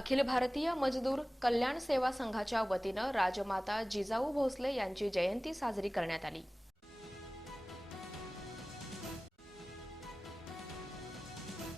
अखिल भारतीय मजदूर कल्याण सेवा संघाच्या वतीनं राजमाता जिजाऊ भोसले यांची जयंती साजरी करण्यात आली.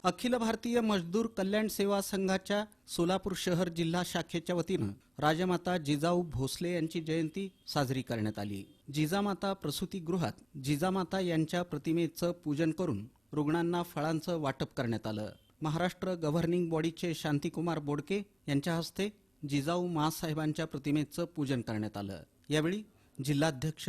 अखिल भारतीय मजदूर कल्याण सेवा संघाच्या सोलापूर शहर जिल्हा शाखेच्या वतीनं राजमाता जिजाऊ भोसले यांची जयंती साजरी करण्यात आली. जिजामाता प्रसूतीगृहात जिजामाता यांच्या प्रतिमेचं पूजन करून रुग्णांना फळांचं वाटप करण्यात आलं. महाराष्ट्र गव्हर्निंग बॉडीचे शांतिकुमार बोडके यांच्या हस्ते जिजाऊ मासाहेबांच्या प्रतिमेचं पूजन करण्यात आलं. यावेळी जिल्हाध्यक्ष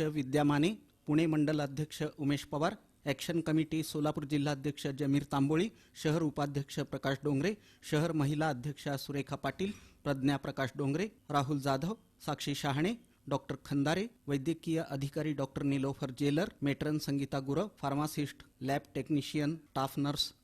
विद्या माने पुणे मंडलाध्यक्ष उमेश पवार ॲक्शन कमिटी सोलापूर जिल्हाध्यक्ष जमीर तांबोळी शहर उपाध्यक्ष प्रकाश डोंगरे शहर महिला अध्यक्षा सुरेखा पाटील प्रज्ञा प्रकाश डोंगरे राहुल जाधव साक्षी शहाणे डॉक्टर खंदारे वैद्यकीय अधिकारी doctor Nilofar jailer matron Sangita Gurav pharmacist lab technician staff nurse